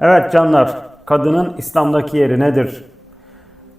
Evet canlar, kadının İslam'daki yeri nedir?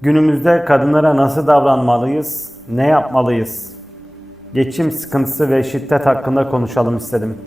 Günümüzde kadınlara nasıl davranmalıyız? Ne yapmalıyız? Geçim sıkıntısı ve şiddet hakkında konuşalım istedim.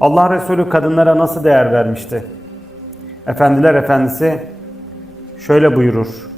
Allah Resulü kadınlara nasıl değer vermişti? Efendiler Efendisi şöyle buyurur.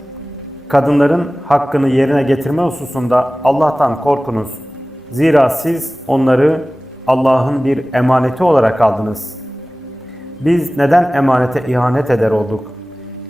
Kadınların hakkını yerine getirme hususunda Allah'tan korkunuz. Zira siz onları Allah'ın bir emaneti olarak aldınız. Biz neden emanete ihanet eder olduk?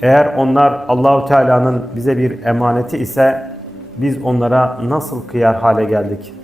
Eğer onlar Allahu Teala'nın bize bir emaneti ise biz onlara nasıl kıyar hale geldik?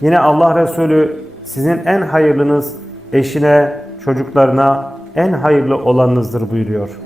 Yine Allah Resulü sizin en hayırlınız eşine, çocuklarına en hayırlı olanınızdır buyuruyor.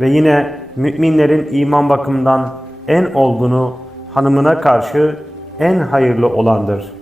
Ve yine müminlerin iman bakımından en olgunu hanımına karşı en hayırlı olandır.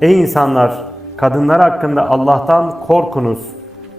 Ey insanlar! Kadınlar hakkında Allah'tan korkunuz.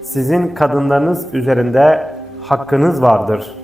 Sizin kadınlarınız üzerinde hakkınız vardır.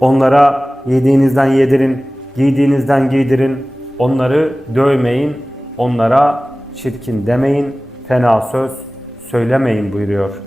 Onlara yediğinizden yedirin, giydiğinizden giydirin. Onları dövmeyin, onlara çirkin demeyin, fena söz söylemeyin buyuruyor.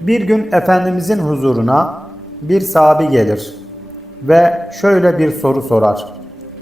Bir gün Efendimizin huzuruna bir sahabi gelir ve şöyle bir soru sorar.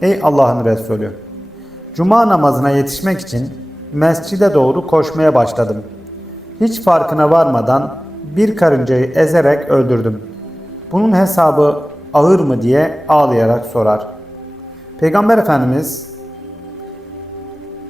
Ey Allah'ın Resulü! Cuma namazına yetişmek için mescide doğru koşmaya başladım. Hiç farkına varmadan bir karıncayı ezerek öldürdüm. Bunun hesabı ağır mı diye ağlayarak sorar. Peygamber Efendimiz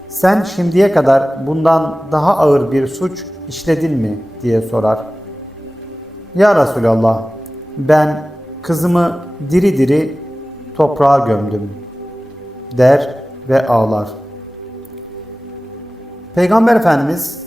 sen şimdiye kadar bundan daha ağır bir suç işledin mi diye sorar. Ya Resulallah ben kızımı diri diri toprağa gömdüm der ve ağlar. Peygamber Efendimiz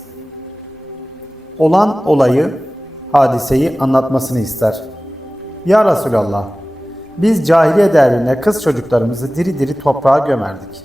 olan olayı, hadiseyi anlatmasını ister. Ya Resulallah, biz cahiliye devrinde kız çocuklarımızı diri diri toprağa gömerdik.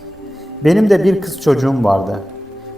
Benim de bir kız çocuğum vardı.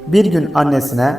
Bir gün annesine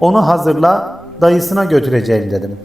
onu hazırla dayısına götüreceğim dedim.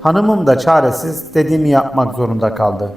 Hanımım da çaresiz dediğimi yapmak zorunda kaldı.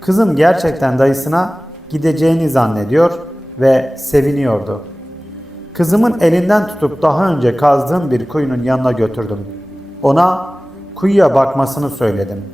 Kızım gerçekten dayısına gideceğini zannediyor ve seviniyordu. Kızımın elinden tutup daha önce kazdığım bir kuyunun yanına götürdüm. Ona kuyuya bakmasını söyledim.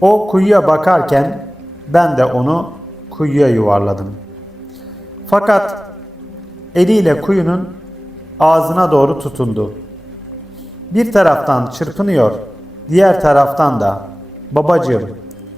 O kuyuya bakarken ben de onu kuyuya yuvarladım. Fakat eliyle kuyunun ağzına doğru tutundu. Bir taraftan çırpınıyor, diğer taraftan da babacığım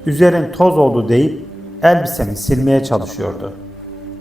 üzerin toz oldu deyip elbisemi silmeye çalışıyordu.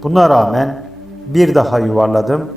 Buna rağmen bir daha yuvarladım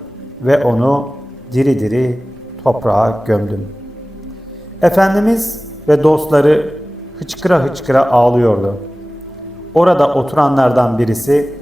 ve onu diri diri toprağa gömdüm. Efendimiz ve dostları hıçkıra hıçkıra ağlıyordu. Orada oturanlardan birisi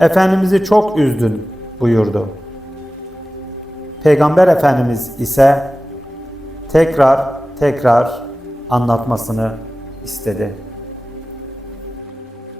Efendimiz'i çok üzdün buyurdu. Peygamber Efendimiz ise tekrar tekrar anlatmasını istedi.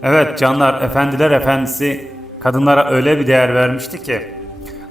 Evet canlar, efendiler efendisi kadınlara öyle bir değer vermişti ki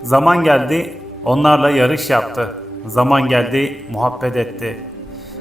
zaman geldi onlarla yarış yaptı. Zaman geldi muhabbet etti.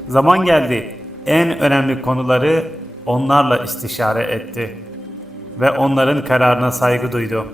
Zaman geldi en önemli konuları onlarla istişare etti ve onların kararına saygı duydu.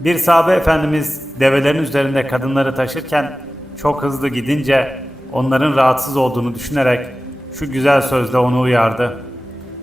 Bir sahabe efendimiz develerin üzerinde kadınları taşırken çok hızlı gidince onların rahatsız olduğunu düşünerek şu güzel sözle onu uyardı.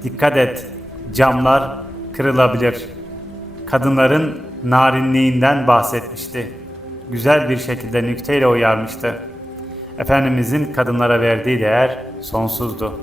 Dikkat et, camlar kırılabilir. Kadınların narinliğinden bahsetmişti. Güzel bir şekilde nükteyle uyarmıştı. Efendimizin kadınlara verdiği değer sonsuzdu.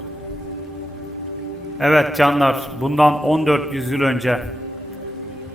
Evet canlar, bundan 14 yüzyıl önce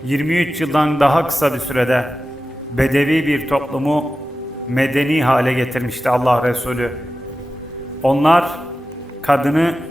23 yıldan daha kısa bir sürede bedevi bir toplumu medeni hale getirmişti Allah Resulü. Onlar kadını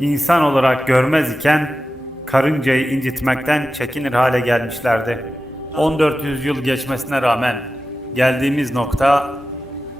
insan olarak görmez iken karıncayı incitmekten çekinir hale gelmişlerdi. 1400 yıl geçmesine rağmen geldiğimiz nokta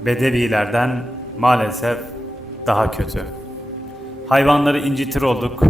bedevilerden maalesef daha kötü. Hayvanları incitir olduk,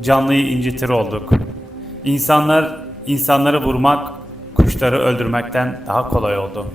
canlıyı incitir olduk. İnsanlar insanları vurmak, kuşları öldürmekten daha kolay oldu.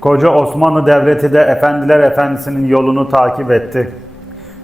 Koca Osmanlı Devleti de Efendiler Efendisi'nin yolunu takip etti.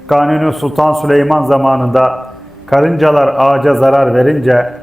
Kanuni Sultan Süleyman zamanında karıncalar ağaca zarar verince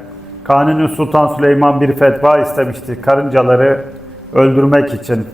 Kanuni Sultan Süleyman bir fetva istemişti karıncaları öldürmek için.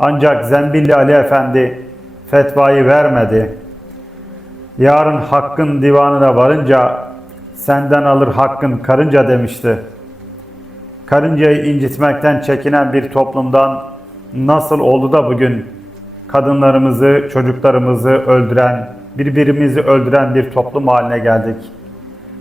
Ancak Zembilli Ali Efendi fetvayı vermedi. Yarın hakkın divanına varınca senden alır hakkın karınca demişti. Karıncayı incitmekten çekinen bir toplumdan nasıl oldu da bugün kadınlarımızı, çocuklarımızı öldüren, birbirimizi öldüren bir toplum haline geldik.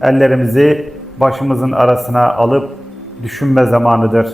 Ellerimizi başımızın arasına alıp düşünme zamanıdır.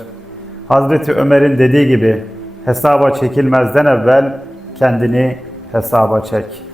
Hazreti Ömer'in dediği gibi hesaba çekilmezden evvel kendini hesaba çek.''